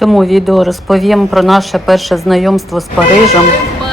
цьому відео розповім про наше перше знайомство з Парижем,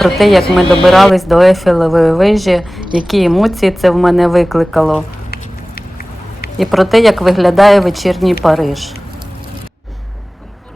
про те, як ми добирались до Ефілевої вежі, які емоції це в мене викликало, і про те, як виглядає вечірній Париж.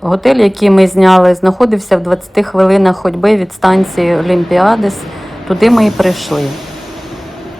Готель, який ми зняли, знаходився в 20 хвилинах ходьби від станції Олімпіадис. Туди ми і прийшли.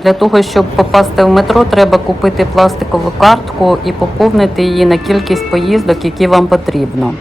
Для того, щоб попасти в метро, треба купити пластикову картку і поповнити її на кількість поїздок, які вам потрібно.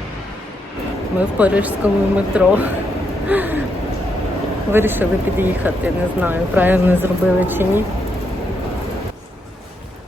Ми в парижському метро. Вирішили під'їхати, не знаю, правильно зробили чи ні.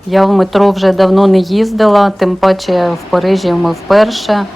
Я в метро вже давно не їздила, тим паче в Парижі ми вперше.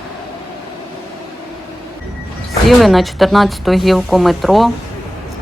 Сіли на 14-ту гілку метро,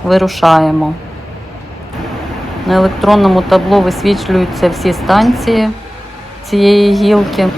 вирушаємо. На електронному табло висвітлюються всі станції цієї гілки.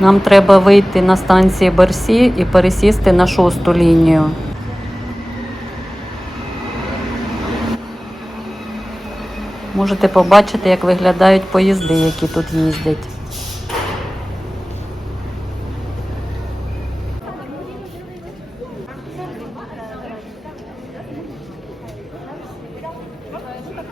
Нам треба вийти на станції Берсі і пересісти на шосту лінію. Можете побачити, як виглядають поїзди, які тут їздять.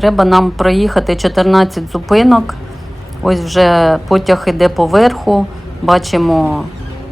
Треба нам проїхати 14 зупинок. Ось вже потяг іде поверху. Бачимо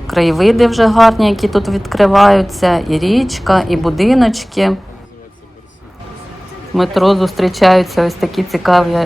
краєвиди вже гарні, які тут відкриваються, і річка, і будиночки. В метро зустрічаються ось такі цікаві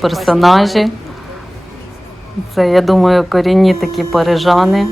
персонажі. Це, я думаю, корінні такі парижани.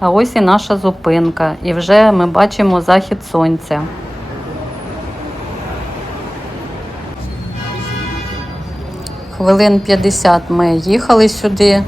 А ось і наша зупинка. І вже ми бачимо захід сонця. Хвилин 50 ми їхали сюди,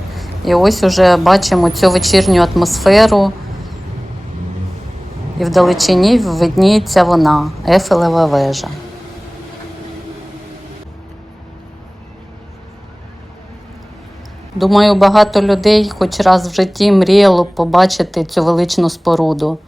і ось уже бачимо цю вечірню атмосферу. І вдалечині видніється вона, Ефелева вежа. Думаю, багато людей хоч раз в житті мріяло побачити цю величну споруду.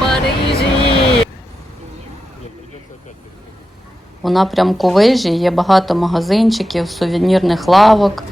Парижі! У напрямку вежі є багато магазинчиків, сувенірних лавок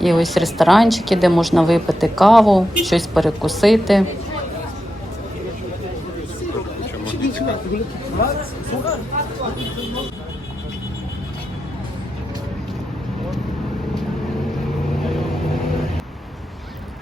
і ось ресторанчики, де можна випити каву, щось перекусити.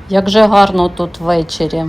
Як же гарно тут ввечері.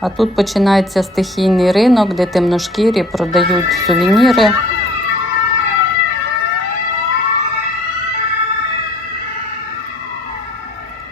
А тут починається стихійний ринок, де темношкірі продають сувеніри.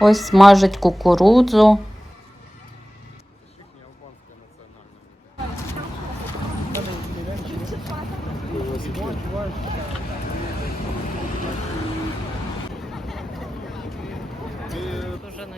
Ось смажать кукурудзу.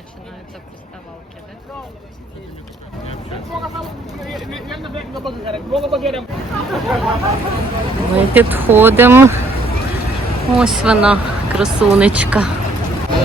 Уже починаються приставалки, да? Ми підходимо. Ось вона, красунечка.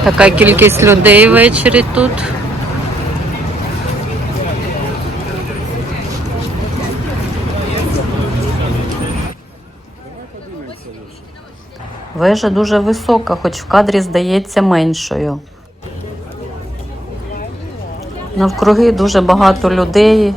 Така кількість людей ввечері тут. Вежа дуже висока, хоч в кадрі здається меншою. Навкруги дуже багато людей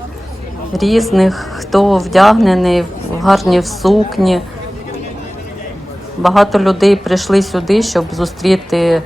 різних, хто вдягнений в гарні в сукні. Багато людей прийшли сюди, щоб зустріти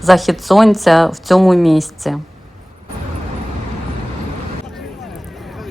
захід сонця в цьому місці.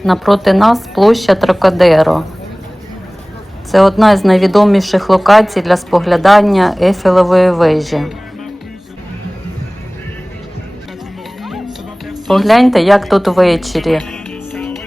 Напроти нас площа Трокадеро. Це одна з найвідоміших локацій для споглядання Ефілевої вежі. Погляньте, як тут ввечері.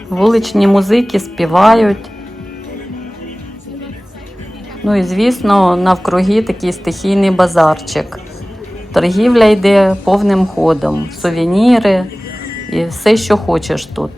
Вуличні музики співають. Ну і звісно, навкруги такий стихійний базарчик. Торгівля йде повним ходом, сувеніри і все, що хочеш тут.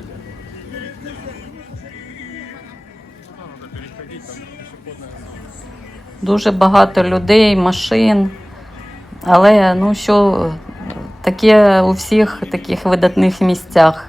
Дуже багато людей, машин. Але ну що таке у всіх таких видатних місцях.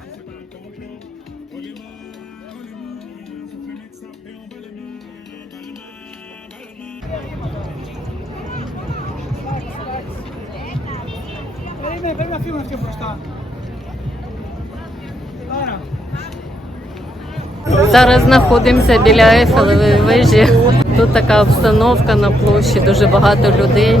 Зараз знаходимося біля Ейфелевої вежі. Тут така обстановка на площі, дуже багато людей.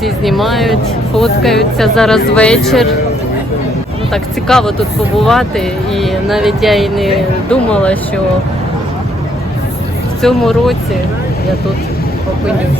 Всі знімають, фоткаються зараз вечір. Ну так цікаво тут побувати. І навіть я і не думала, що в цьому році я тут опинюсь.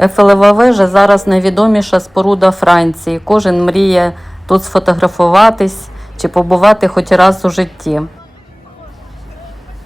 Ефелева вежа зараз найвідоміша споруда Франції. Кожен мріє тут сфотографуватись чи побувати хоч раз у житті.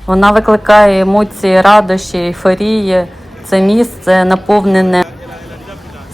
Вона викликає емоції радощі, ейфорії. Це місце наповнене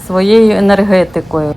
своєю енергетикою.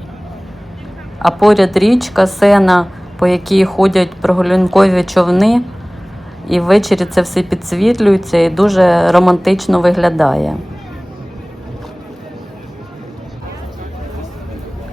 А поряд річка Сена, по якій ходять прогулянкові човни, і ввечері це все підсвітлюється і дуже романтично виглядає.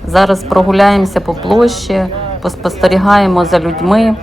Зараз прогуляємося по площі, поспостерігаємо за людьми.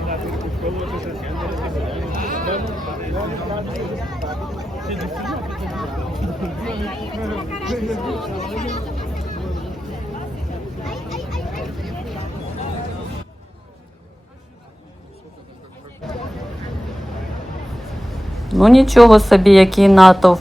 Ну нічого собі, який натовп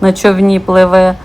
на човні пливе.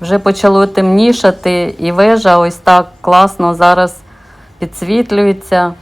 Вже почало темнішати, і вежа ось так класно зараз підсвітлюється.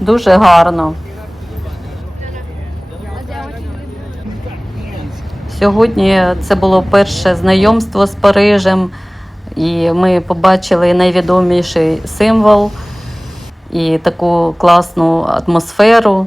Дуже гарно. Сьогодні це було перше знайомство з Парижем, і ми побачили найвідоміший символ і таку класну атмосферу.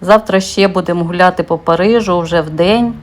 Завтра ще будемо гуляти по Парижу вже в день.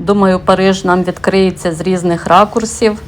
Думаю, Париж нам відкриється з різних ракурсів,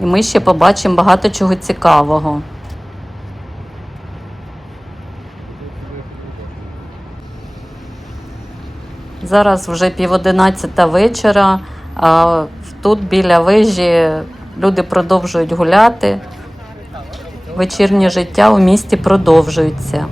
і ми ще побачимо багато чого цікавого. Зараз вже пів одинадцята вечора, а тут біля вежі люди продовжують гуляти. Вечірнє життя у місті продовжується.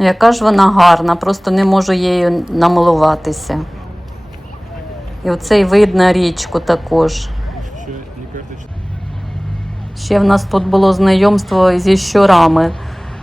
Яка ж вона гарна, просто не можу її намилуватися. І оцей вид на річку також. Ще в нас тут було знайомство зі щурами.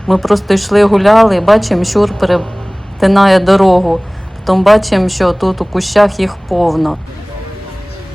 Ми просто йшли гуляли і бачимо, щур перетинає дорогу. Потім бачимо, що тут у кущах їх повно.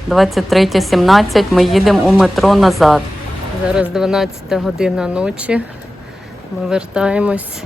23.17 ми їдемо у метро назад. Зараз 12 година ночі. Ми вертаємось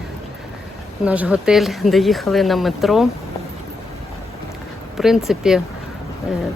наш готель, де їхали на метро. В принципі, е,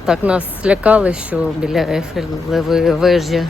так нас злякали, що біля Ейфелевої вежі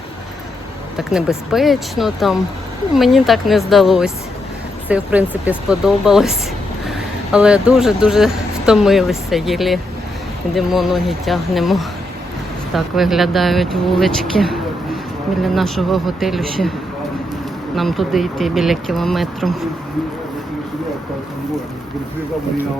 так небезпечно там. Ну, Мені так не здалось. Все, в принципі, сподобалось. Але дуже-дуже втомилися, єлі йдемо, ноги тягнемо. Так виглядають вулички біля нашого готелю ще. Нам туди йти біля кілометру.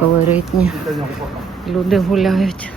Колоритні. Люди гуляють.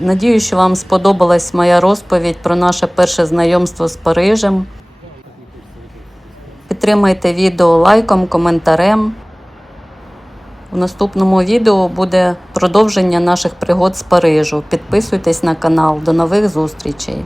Надію, що вам сподобалась моя розповідь про наше перше знайомство з Парижем. Підтримайте відео лайком, коментарем. У наступному відео буде продовження наших пригод з Парижу. Підписуйтесь на канал. До нових зустрічей!